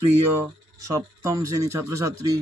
প্রিয় সপ্তম শ্রেণি ছাত্রছাত্রী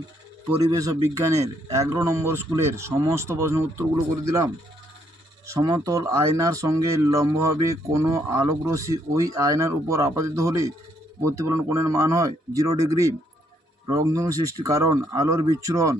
পরিবেশ ও বিজ্ঞানের এগারো নম্বর স্কুলের সমস্ত প্রশ্নের উত্তরগুলো করে দিলাম। সমতল আয়নার সঙ্গে লম্বভাবে কোনো আলোকরশ্মি ওই আয়নার উপর আপাতিত হলে প্রতিফলন কোণের মান হয় জিরো ডিগ্রি। রংধনু সৃষ্টির কারণ, আলোর বিচ্ছুরণ।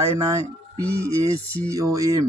আয়নায় P A C O M,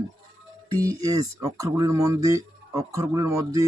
T S অক্ষরগুলির মধ্যে অক্ষরগুলির মধ্যে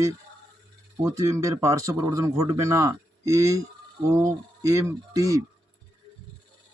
প্রতিবিম্বের পার্শ্ব পরিবর্তন ঘটবে না। এ ও এম টি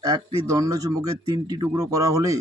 একটি দণ্ড চুম্বকের তিনটি টুকরো করা হলে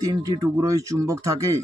তিনটি টুকরোই চুম্বক থাকে।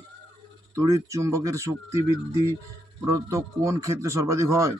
তড়িৎ চুম্বকের শক্তি বৃদ্ধি প্রদত্ত কোন ক্ষেত্রে সর্বাধিক হয়?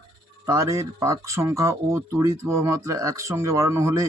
তারের পাক সংখ্যা ও তড়িৎ প্রবাহমাত্রা একসঙ্গে বাড়ানো হলে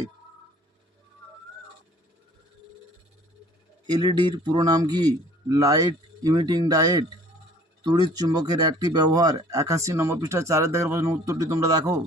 এলইডির পুরো নাম কি? Light emitting diode. তড়িৎ চুম্বকের একটি ব্যবহার একাশি নম্বর পৃষ্ঠা চারের দেখার প্রশ্ন উত্তরটি তোমরা দেখো।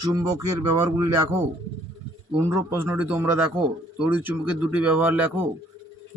চুম্বকের ব্যবহারগুলি লেখো। অনুরূপ প্রশ্নটি তোমরা দেখো। তড়িৎ চুম্বকের দুটি ব্যবহার লেখো।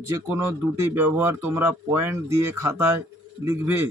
যে কোনো দুটি ব্যবহার তোমরা পয়েন্ট দিয়ে খাতায় লিখবে।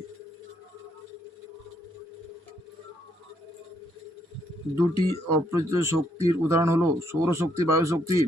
দুটি অপ্রচিত শক্তির উদাহরণ হলো সৌরশক্তি, বায়ুশক্তি।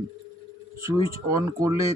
সুইচ অন করলে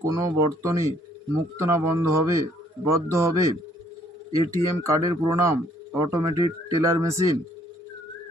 কোনো বর্তনী মুক্ত না বন্ধ হবে, বদ্ধ হবে। এটিএম কার্ডের পুরো নাম automatic teller machine.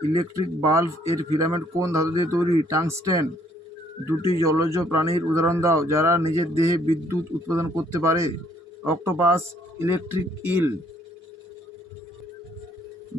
Electric bulb এর ফিলামেন্ট কোন ধাতু দিয়ে তৈরি? টাংস্টেন। দুটি জলজ প্রাণীর উদাহরণ দাও, যারা নিজের দেহে বিদ্যুৎ উৎপাদন করতে পারে। Octopus electric eel.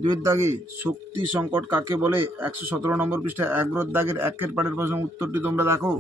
দুয়ের দাগে, শক্তি সংকট কাকে বলে? একশো সতেরো নম্বর পৃষ্ঠা এগারোর দাগের একের পাটের প্রশ্ন, উত্তরটি তোমরা দেখো।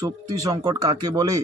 শক্তি সংকট কাকে বলে?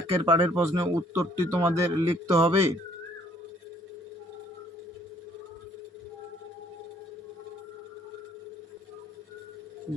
একের পাঠের প্রশ্নের উত্তরটি তোমাদের লিখতে হবে।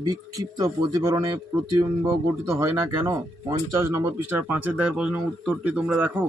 বিক্ষিপ্ত প্রতিফলনে প্রতিবিম্ব গঠিত হয় না কেন? পঞ্চাশ নম্বর পৃষ্ঠার পাঁচের দাগের প্রশ্নের উত্তরটি তোমরা দেখো।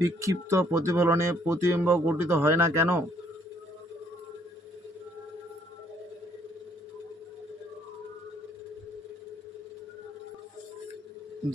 বিক্ষিপ্ত প্রতিফলনে প্রতিবিম্ব গঠিত হয় না কেন?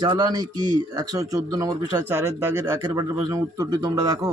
জ্বালানি কি? একশো চোদ্দ নম্বর পৃষ্ঠা চারের দাগের একের পাটের প্রশ্নের উত্তরটি তোমরা দেখো।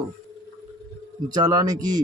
জ্বালানি কি?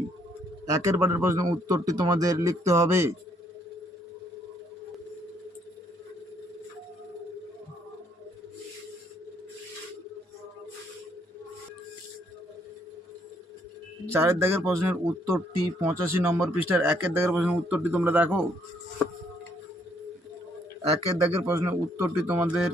একের পাটের প্রশ্নের উত্তরটি তোমাদের লিখতে হবে। চারের দাগের প্রশ্নের উত্তরটি পঁচাশি নম্বর পৃষ্ঠার একের দাগের প্রশ্নের উত্তরটি তোমরা দেখো। একের দাগের প্রশ্নের উত্তরটি তোমাদের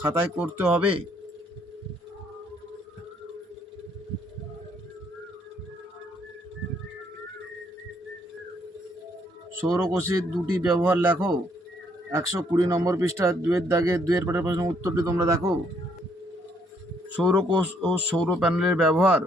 খাতায় করতে হবে। সৌরকোষের দুটি ব্যবহার লেখো। একশো কুড়ি নম্বর পৃষ্ঠা দুয়ের দাগে দুয়ের পাটের প্রশ্নের উত্তরটি তোমরা দেখো। সৌরকোষ ও সৌর প্যানেলের ব্যবহার।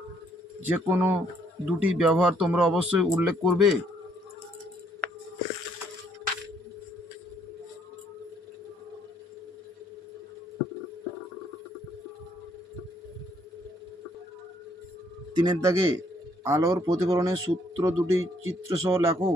যে কোনো দুটি ব্যবহার তোমরা অবশ্যই উল্লেখ করবে? তিনের দাগে, আলোর প্রতিফলনের সূত্র দুটি চিত্রসহ লেখো।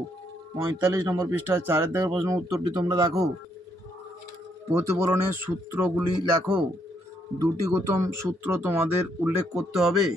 পঁয়তাল্লিশ নম্বর পৃষ্ঠা চারের দাগের প্রশ্ন উত্তরটি তোমরা দেখো। প্রতিফলনের সূত্রগুলি লেখো। দুটি গৌতম সূত্র তোমাদের উল্লেখ করতে হবে।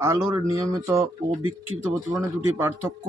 আলোর নিয়মিত ও বিক্ষিপ্ত প্রতিফলনের দুটি পার্থক্য।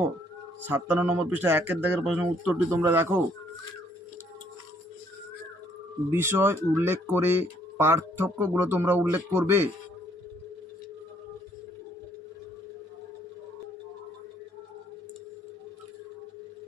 সাতান্ন নম্বর পৃষ্ঠা একের দাগের প্রশ্নের উত্তরটি তোমরা দেখো। বিষয় উল্লেখ করে পার্থক্যগুলো তোমরা উল্লেখ করবে।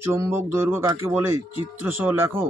চৌম্বক দৈর্ঘ্য কাকে বলে? চিত্রসহ লেখো।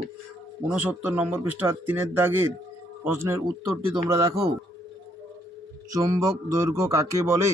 উনসত্তর নম্বর পৃষ্ঠা তিনের দাগের প্রশ্নের উত্তরটি তোমরা দেখো। চৌম্বক দৈর্ঘ্য কাকে বলে?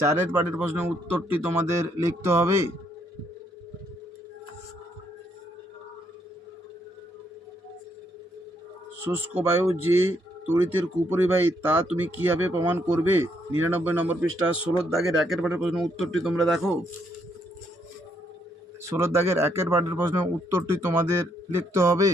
চারের পাটের প্রশ্নের উত্তরটি তোমাদের লিখতে হবে। শুষ্ক বায়ু যে তড়িতের কুপরিবাহী তা তুমি কীভাবে প্রমাণ করবে? নিরানব্বই নম্বর পৃষ্ঠা, ষোলোর দাগের একের পাটের প্রশ্নের উত্তরটি তোমরা দেখো। ষোলোর দাগের একের পাটের প্রশ্নের উত্তরটি তোমাদের লিখতে হবে।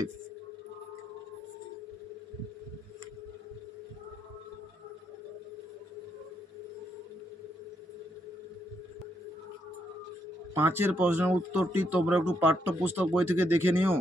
পাঁচের প্রশ্নের উত্তরটি তোমরা একটু পাঠ্যপুস্তক বই থেকে দেখে নিও।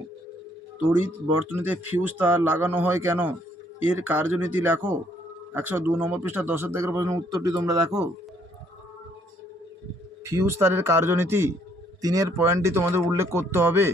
তড়িৎ বর্তনীতে ফিউজ তার লাগানো হয় কেন? এর কার্যনীতি লেখো। একশো দু নম্বর পৃষ্ঠা, দশের থেকে প্রশ্নের উত্তরটি তোমরা দেখো। ফিউজ তারের কার্যনীতি, তিনের পয়েন্টটি তোমাদের উল্লেখ করতে হবে।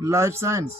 লাইফ সায়েন্স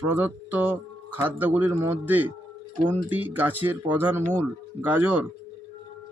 প্রদত্ত খাদ্যগুলির মধ্যে কোনটি গাছের প্রধান মূল? গাজর,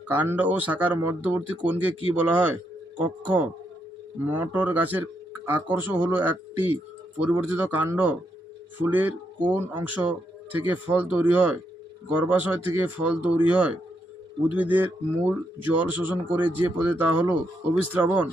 কাণ্ড ও শাখার মধ্যবর্তী কোনকে কি বলা হয়? কক্ষ। মটর গাছের আকর্ষ হলো একটি পরিবর্তিত কাণ্ড। ফুলের কোন অংশ থেকে ফল তৈরি হয়? গর্ভাশয় থেকে ফল তৈরি হয়। উদ্ভিদের মূল জল শোষণ করে যে পদে তা হলো অভিস্রাবণ।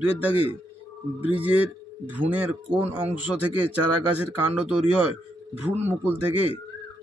দুয়ের দাগে ব্রিজের ভ্রূণের কোন অংশ থেকে চারা গাছের কাণ্ড তৈরি হয়? ভ্রূণ মুকুল থেকে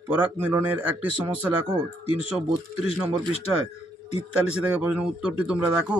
পরাগ মিলনের একটি সমস্যা লেখো। তিনশো বত্রিশ নম্বর পৃষ্ঠায় তেতাল্লিশে থেকে প্রশ্নের উত্তরটি তোমরা দেখো।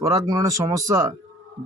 পরাগ মিলনের সমস্যা,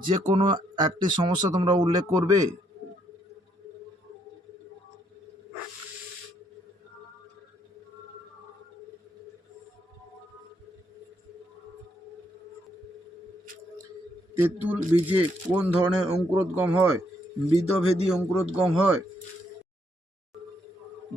যে কোনো একটি সমস্যা তোমরা উল্লেখ করবে। তেঁতুল বীজে কোন ধরনের অঙ্কুরোদ্গম হয়? বিদভেদী অঙ্কুরোদ্গম হয়।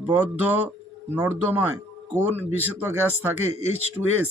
বদ্ধ নর্দমায় কোন বিষাক্ত গ্যাস থাকে? এইচ টু এস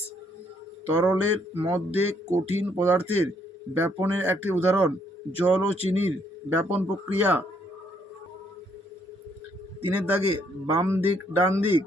তরলের মধ্যে কঠিন পদার্থের ব্যাপনের একটি উদাহরণ, জল ও চিনির ব্যাপন প্রক্রিয়া। তিনের দাগে বাম দিক, ডান দিক,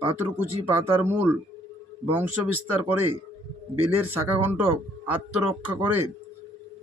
পাথরকুচি পাতার মূল বংশ বিস্তার করে, বেলের শাখাকণ্ঠক আত্মরক্ষা করে।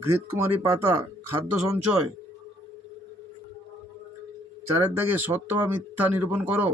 ঘৃতকুমারী পাতা, খাদ্য সঞ্চয়। চারের দাগে সত্য বা মিথ্যা নিরূপণ করো।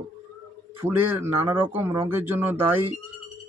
ফুলের নানা রকম রঙের জন্য দায়ী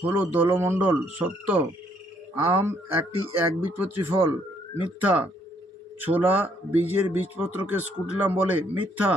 হলো দলমণ্ডল, সত্য। আম একটি একবীজপত্রী ফল, মিথ্যা। ছোলা বীজের বীজপত্রকে স্কুটলাম বলে, মিথ্যা।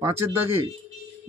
পাঁচের দাগে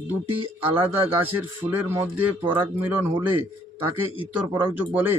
দুটি আলাদা গাছের ফুলের মধ্যে পরাগ মিলন হলে তাকে ইতর পরাগযোগ বলে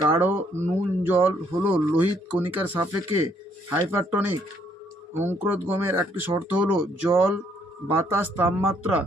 গাঢ় নুন জল হলো লোহিত কণিকার সাপেক্ষে হাইপারটনিক। অঙ্কুরোদ্গমের একটি শর্ত হলো জল, বাতাস, তাপমাত্রা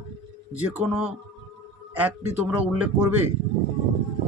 যে কোনো একটি তোমরা উল্লেখ করবে।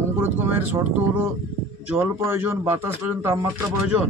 অঙ্কুরোদ্গমের শর্ত হলো জল প্রয়োজন, বাতাস প্রয়োজন, তাপমাত্রা প্রয়োজন।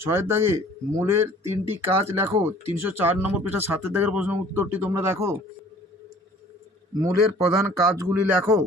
ছয়ের দাগে মূলের তিনটি কাজ লেখো। তিনশো চার নম্বর পৃষ্ঠা সাতের দাগের প্রশ্নের উত্তরটি তোমরা দেখো। মূলের প্রধান কাজগুলি লেখো।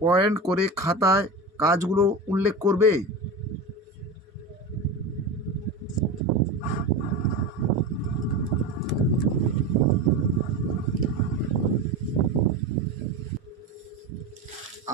পয়েন্ট করে খাতায় কাজগুলো উল্লেখ করবে?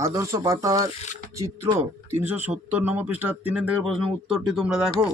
আদর্শ পাতার চিত্র তিনশো সত্তর নম্বর পৃষ্ঠার তিনের দিকের প্রশ্নের উত্তরটি তোমরা দেখো।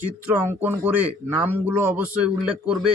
চিত্র অঙ্কন করে নামগুলো অবশ্যই উল্লেখ করবে।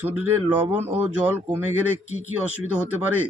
শরীরে লবণ ও জল কমে গেলে কি কি অসুবিধা হতে পারে?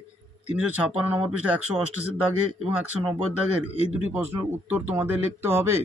তিনশো ছাপ্পান্ন নম্বর পৃষ্ঠা একশো অষ্টাশির দাগে এবং একশো নব্বই দাগের এই দুটি প্রশ্নের উত্তর তোমাদের লিখতে হবে।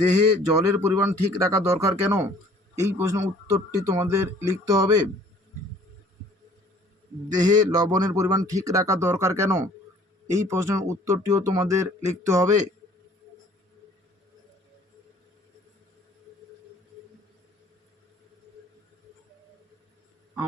দেহে জলের পরিমাণ ঠিক রাখা দরকার কেন? এই প্রশ্নের উত্তরটি তোমাদের লিখতে হবে। দেহে লবণের পরিমাণ ঠিক রাখা দরকার কেন? এই প্রশ্নের উত্তরটিও তোমাদের লিখতে হবে।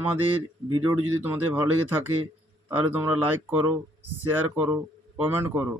আমাদের ভিডিওটি যদি তোমাদের ভালো লেগে থাকে, তাহলে তোমরা লাইক করো শেয়ার করো কমেন্ট করো।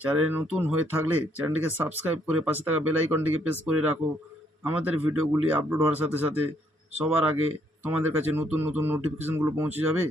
চ্যানেল নতুন হয়ে থাকলে চ্যানেলটিকে সাবস্ক্রাইব করে পাশে থাকা বেল আইকনটিকে প্রেস করে রাখো। আমাদের ভিডিওগুলি আপলোড হওয়ার সাথে সাথে সবার আগে তোমাদের কাছে নতুন নতুন নোটিফিকেশানগুলো পৌঁছে যাবে।